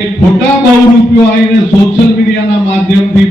ખોટા બહુ રૂપિયો આવીને સોશિયલ મીડિયાના માધ્યમથી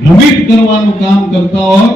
ભ્રમિત કરવાનું કામ કરતા હોય,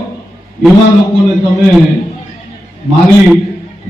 એવા લોકોને તમે મારી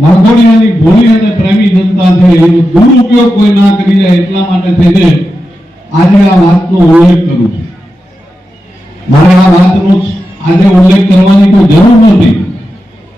વાઘોડિયાની ભોળી અને પ્રેમી જનતા છે, એનો દુરુપયોગ કોઈ ના કરી જાય એટલા માટે થઈને આજે આ વાતનો ઉલ્લેખ કરું છું. મારે આ વાતનો આજે ઉલ્લેખ કરવાની કોઈ જરૂર નથી.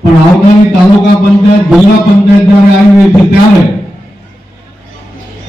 પણ આવનારી તાલુકા પંચાયત, જિલ્લા પંચાયત જ્યારે આવી રહી છે ત્યારે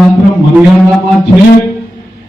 માત્ર મર્યાદામાં છે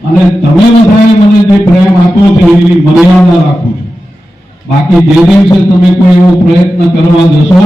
અને તમે બધાએ મને જે પ્રેમ આપ્યો છે, એની મર્યાદા રાખું છું. બાકી જે દિવસે તમે કોઈ એવો પ્રયત્ન કરવા જશો,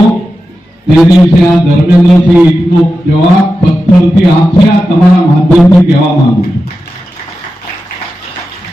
તે દિવસે આ ધર્મેન્દ્રસિંહ ઈટનો જવાબ પથ્થરથી આપશે આ તમારા માધ્યમથી કહેવા માંગુ છું.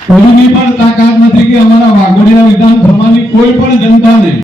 કોઈની પણ તાકાત નથી કે અમારા વાઘોડિયા વિધાનસભાની કોઈ પણ જનતાને